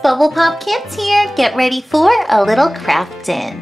Bubble Pop Kids here. Get ready for a little crafting.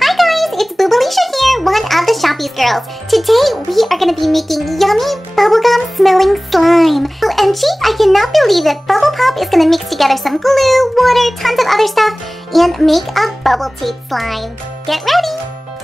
Hi guys, it's Bubbleisha here, one of the Shoppies girls. Today we are going to be making yummy bubblegum smelling slime. Oh, OMG, I cannot believe it. Bubble Pop is going to mix together some glue, water, tons of other stuff, and make a bubble tape slime. Get ready!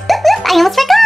Oop, oop, I almost forgot!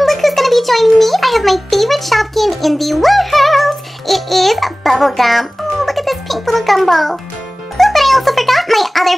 Look who's going to be joining me. I have my favorite Shopkin in the world. It is bubblegum. Oh, look at this pink little gumball.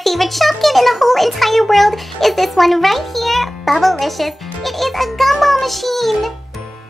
Favorite Shopkin in the whole entire world is this one right here, Bubblicious. It is a gumball machine.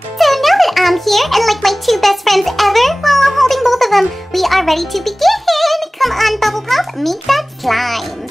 So now that I'm here and like my two best friends ever, while I'm holding both of them, we are ready to begin. Come on, Bubble Pop, make that slime.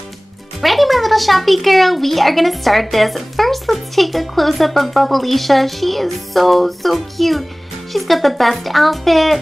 Ready, my little Shoppy girl? We are gonna start this. First, let's take a close-up of Bubbleisha. She is so, so cute. She's got the best outfit.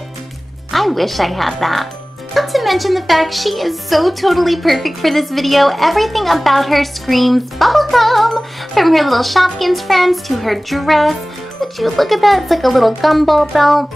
I wish I had that. Not to mention the fact she is so totally perfect for this video. Everything about her screams bubblegum! From her little Shopkins friends to her dress. Would you look at that? It's like a little gumball belt.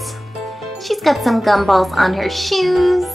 She's got some gumballs on her shoes.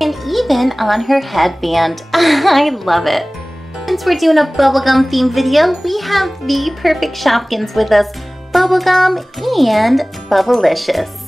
And even on her headband. I love it. Since we're doing a bubblegum themed video, we have the perfect Shopkins with us. Bubblegum and Bubblicious.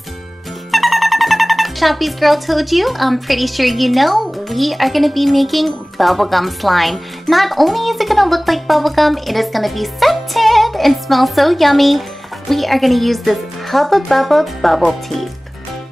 Shoppy's girl told you, I'm pretty sure you know, we are going to be making bubblegum slime. Not only is it going to look like bubblegum, it is going to be scented and smell so yummy. We are going to use this Hubba Bubba Bubble Tape.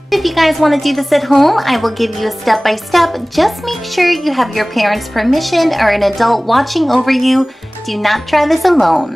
If you guys want to do this at home, I will give you a step-by-step. -step. Just make sure you have your parents' permission or an adult watching over you. Do not try this alone.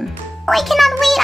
I cannot wait,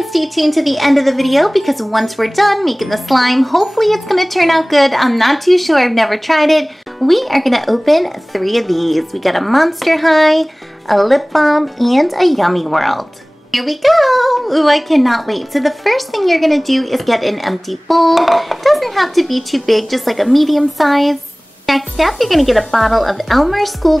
stay tuned to the end of the video because once we're done making the slime, hopefully it's to turn out good. I'm not too sure. I've never tried it. We are to open three of these. We got a Monster High, a Lip Balm, and a Yummy World. Here we go! Ooh, I cannot wait. So the first thing you're to do is get an empty bowl. Doesn't have to be too big, just like a medium size. Next step, you're to get a bottle of Elmer's School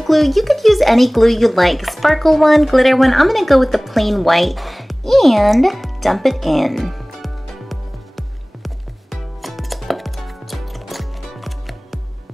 Glue. You could use any glue you like. Sparkle one, glitter one. I'm to go with the plain white and dump it in.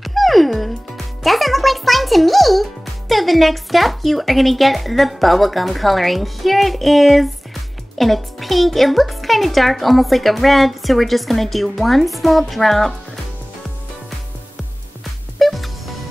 Hmm, doesn't look like slime to me. So the next step, you are gonna get the bubblegum coloring. Here it is, and it's pink. It looks kind of dark, almost like a red, so we're just gonna do one small drop.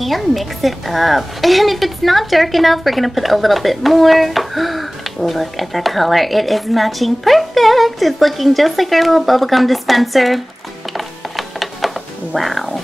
And mix it up. And if it's not dark enough, we're gonna put a little bit more. Look at that color. It is matching perfect. It's looking just like our little bubblegum dispenser. Wow.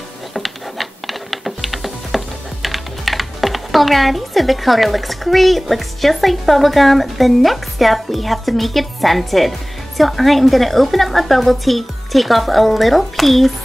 Alrighty, so the color looks great, looks just like bubblegum. The next step, we have to make it scented. So I am gonna open up my bubble tape, take off a little piece.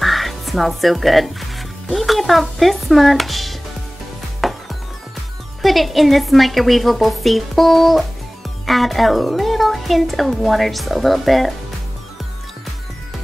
Ah, it smells so good. Maybe about this much. Put it in this microwavable safe bowl. Add a little hint of water, just a little bit.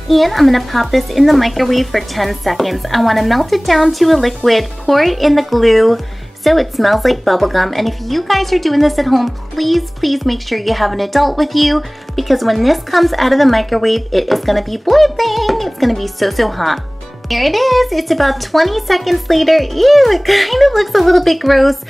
And I'm gonna pop this in the microwave for 10 seconds. I wanna melt it down to a liquid, pour it in the glue, so it smells like bubblegum. And if you guys are doing this at home, please, please make sure you have an adult with you because when this comes out of the microwave, it is gonna be boiling. It's gonna be so, so hot. Here it is, it's about 20 seconds later. Ew, it kind of looks a little bit gross,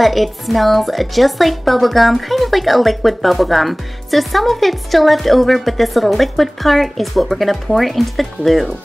but it smells just like bubblegum, kind of like a liquid bubblegum. So some of it's still left over, but this little liquid part is what we're gonna pour into the glue.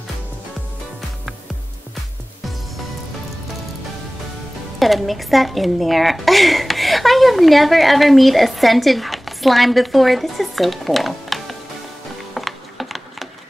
Gotta mix that in there. I have never ever made a scented slime before. This is so cool.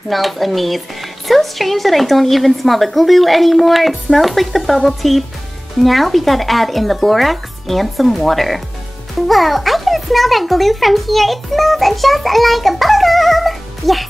Smells amazing. So strange that I don't even smell the glue anymore. It smells like the bubble tape. Now we gotta add in the borax and some water. Whoa, I can smell that glue from here. It smells just like a bubblegum. Yes.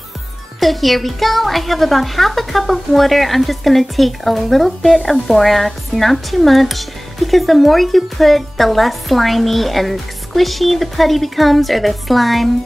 So here we go. I have about half a cup of water. I'm just gonna take a little bit of borax, not too much, because the more you put, the less slimy and squishy the putty becomes, or the slime.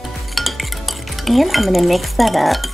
And I'm gonna mix that up.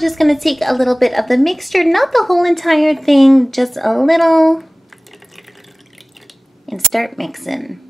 Just gonna take a little bit of the mixture, not the whole entire thing, just a little, and start mixing.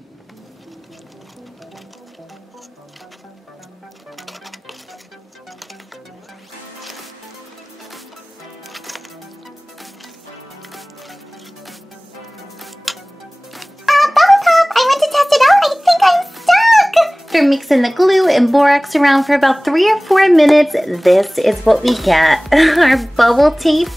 Mixing the glue and borax around for about three or four minutes, this is what we get. Our bubble tape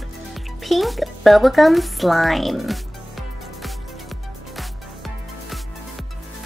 pink bubblegum slime.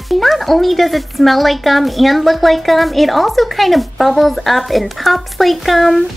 Not only does it smell like gum and look like gum, it also kind of bubbles up and pops like gum.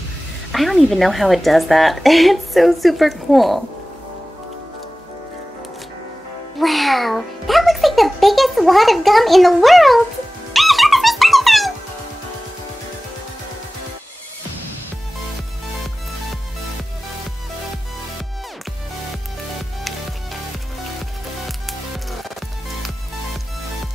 I don't even know how it does that. It's so super cool. Wow, that looks like the biggest wad of gum in the world!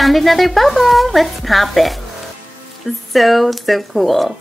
Found another bubble. Let's pop it. So, so cool.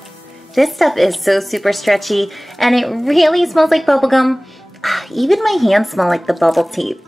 This stuff is so super stretchy and it really smells like bubblegum. Ah, even my hands smell like the bubble tape.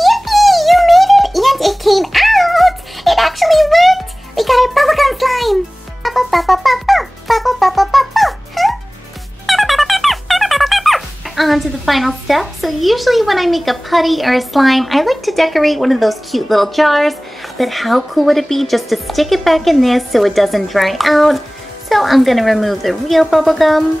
When I make a putty or a slime, I like to decorate one of those cute little jars. But how cool would it be just to stick it back in this so it doesn't dry out? So I'm gonna remove the real bubblegum.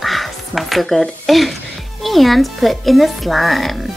Ah, smells so good. and put in the slime.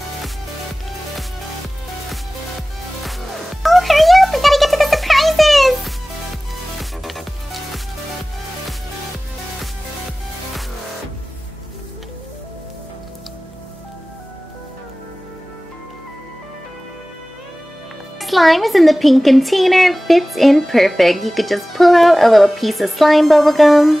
Slime is in the pink container, fits in perfect. You could just pull out a little piece of slime bubblegum.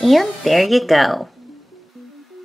And there you go.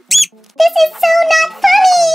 This is so not funny!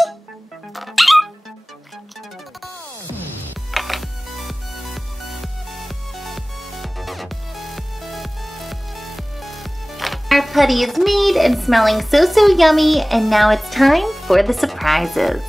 Our putty is made and smelling so so yummy and now it's time for the surprises.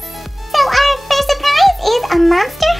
So our first surprise is a Monster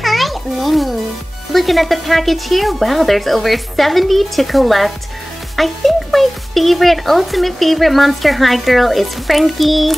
Mini. Looking at the package here, wow, there's over 70 to collect. I think my favorite, ultimate favorite Monster High girl is Frankie.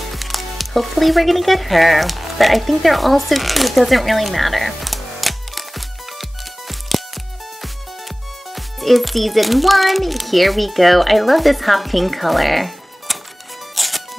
Hopefully we're gonna get her, but I think they're all so cute, it doesn't really matter. This is season one, here we go. I love this hot pink color.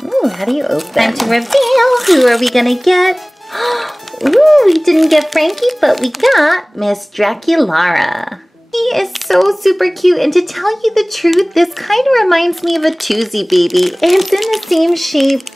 Ooh, how do you open? Time to reveal, who are we gonna get? Ooh, we didn't get Frankie, but we got Miss Draculaura. He is so super cute, and to tell you the truth, this kind of reminds me of a Toozy baby. It's in the same shape.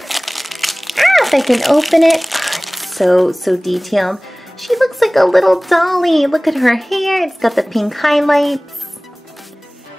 Ah, if I can open it. Oh, it's so, so detailed. She looks like a little dolly. Look at her hair. It's got the pink highlights.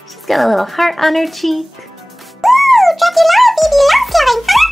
She's got a little heart on her cheek. Ooh, Draculaura baby love slime, huh?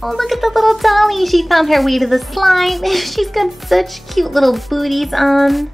Oh, look at the little dolly. She found her way to the slime. She's got such cute little booties on.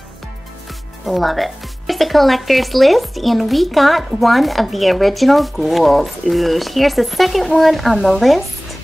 Love it. Here's the collector's list, and we got one of the original ghouls. Ooh, here's the second one on the list.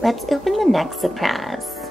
Let's open the next surprise.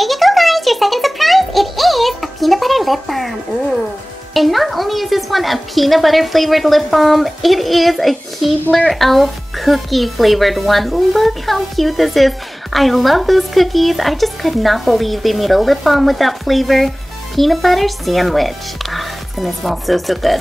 Here you go, guys. Your second surprise. It is a peanut butter lip balm. Ooh. And not only is this one a peanut butter flavored lip balm, it is a Keebler Elf cookie flavored one. Look how cute this is. I love those cookies. I just could not believe they made a lip balm with that flavor. Peanut butter sandwich. Ah, it's gonna smell so, so good.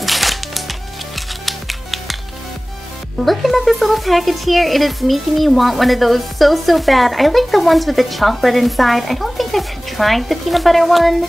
Looking at this little package here, it is making me want one of those so, so bad. I like the ones with the chocolate inside. I don't think I've tried the peanut butter one.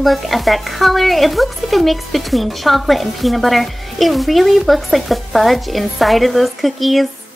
Look at that color. It looks like a mix between chocolate and peanut butter. It really looks like the fudge inside of those cookies.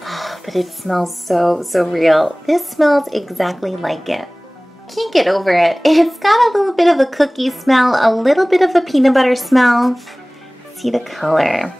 Oh, but it smells so, so real. This smells exactly like it. Can't get over it. It's got a little bit of a cookie smell, a little bit of a peanut butter smell. See the color.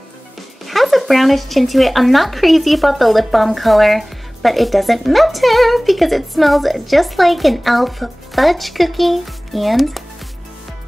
Has a brownish tint to it. I'm not crazy about the lip balm color, but it doesn't matter because it smells just like an elf fudge cookie and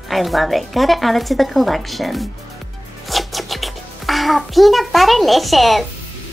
I love it. Gotta add it to the collection. Ah, peanut butterlicious.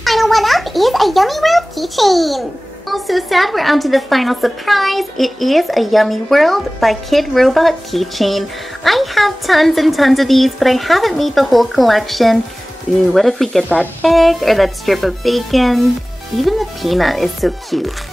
Final one up is a Yummy World keychain. Oh, so sad we're on to the final surprise. It is a Yummy World by Kidrobot keychain. I have tons and tons of these, but I haven't made the whole collection. Ooh, what if we get that egg or that strip of bacon? Even the peanut is so cute.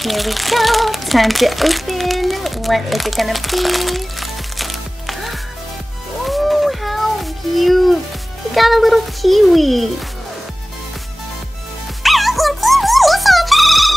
Here we go. Time to open. What is it gonna be? Oh, how cute. We got a little kiwi.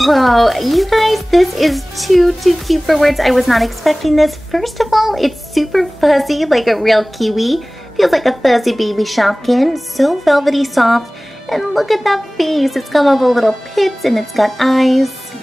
Whoa, you guys, this is too, too cute for words. I was not expecting this. First of all, it's super fuzzy like a real kiwi. Feels like a fuzzy baby Shopkin. So velvety soft. And look at that face. It's got all the little pits and it's got eyes.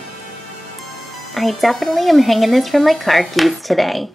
I definitely am hanging this from my car keys today.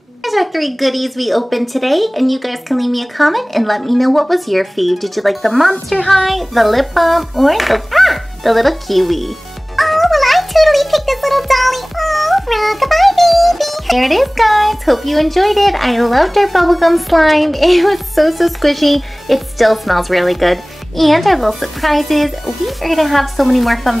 Here's our three goodies we opened today, and you guys can leave me a comment and let me know what was your fave. Did you like the Monster High, the lip balm, or the, ah, the little kiwi? Oh, well I totally picked this little dolly. Oh, rockabye baby. There it is, guys. Hope you enjoyed it. I loved our bubblegum slime. It was so, so squishy. It still smells really good and our little surprises. We are to have so many more fun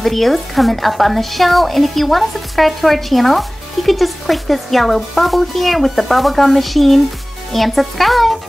videos coming up on the show. And if you want to subscribe to our channel, you could just click this yellow bubble here with the bubblegum machine and subscribe.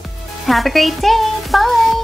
Have a great day. Bye.